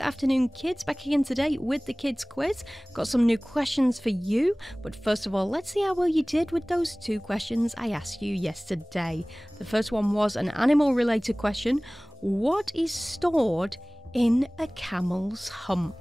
afternoon, kids. Back again today with the kids quiz. Got some new questions for you, but first of all, let's see how well you did with those two questions I asked you yesterday. The first one was an animal related question What is stored in a camel's hump?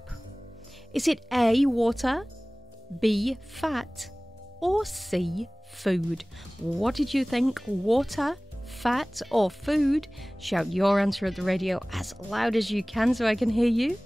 Is it A, water, B, fat, or C, food? What did you think? Water, fat, or food? Shout your answer at the radio as loud as you can so I can hear you.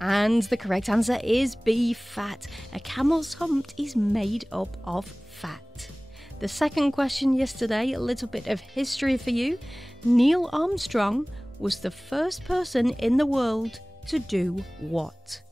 And the correct answer is B, fat. A camel's hump is made up of fat. The second question yesterday, a little bit of history for you. Neil Armstrong was the first person in the world to do what?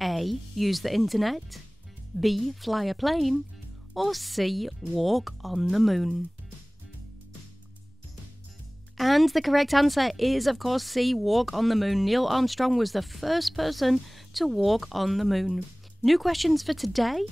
A. Use the internet. B. Fly a plane or C. Walk on the moon? And the correct answer is, of course, C. Walk on the moon. Neil Armstrong was the first person to walk on the moon. New questions for today.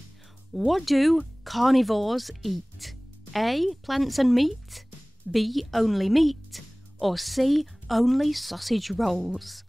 What do carnivores eat? A. Plants and meat. B. Only meat. Or C. Only sausage rolls.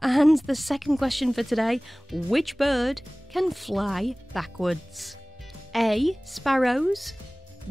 And the second question for today Which bird can fly backwards? A. Sparrows,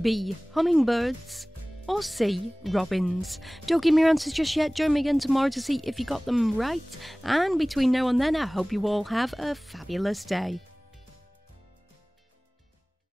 B. Hummingbirds, or C. Robins? Don't give me your answers just yet. Join me again tomorrow to see if you got them right. And between now and then, I hope you all have a fabulous day.